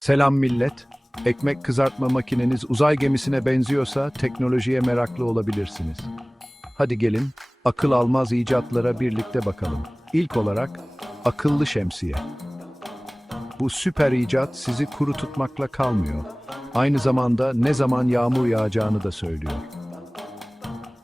Selam millet. Ekmek kızartma makineniz uzay gemisine benziyorsa teknolojiye meraklı olabilirsiniz. Hadi gelin, akıl almaz icatlara birlikte bakalım. İlk olarak akıllı şemsiye. Bu süper icat sizi kuru tutmakla kalmıyor. Aynı zamanda ne zaman yağmur yağacağını da söylüyor.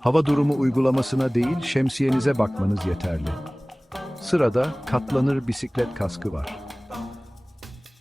Hava durumu uygulamasına değil, şemsiyenize bakmanız yeterli. Sırada katlanır bisiklet kaskı var.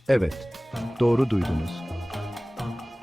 Evet, doğru duydunuz.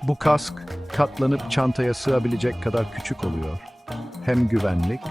Bu kask katlanıp çantaya sığabilecek kadar küçük oluyor. Hem güvenlik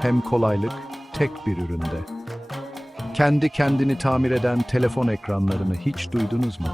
hem kolaylık tek bir üründe. Kendi kendini tamir eden telefon ekranlarını hiç duydunuz mu?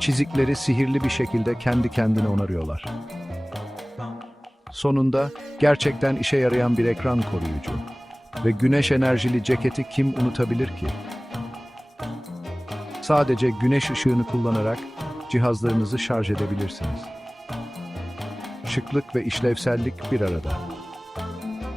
Çizikleri sihirli bir şekilde kendi kendine onarıyorlar. Sonunda gerçekten işe yarayan bir ekran koruyucu ve güneş enerjili ceketi kim unutabilir ki? Sadece güneş ışığını kullanarak cihazlarınızı şarj edebilirsiniz. Şıklık ve işlevsellik bir arada.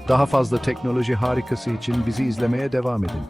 Daha fazla teknoloji harikası için bizi izlemeye devam edin.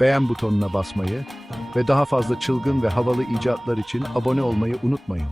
Beğen butonuna basmayı ve daha fazla çılgın ve havalı icatlar için abone olmayı unutmayın.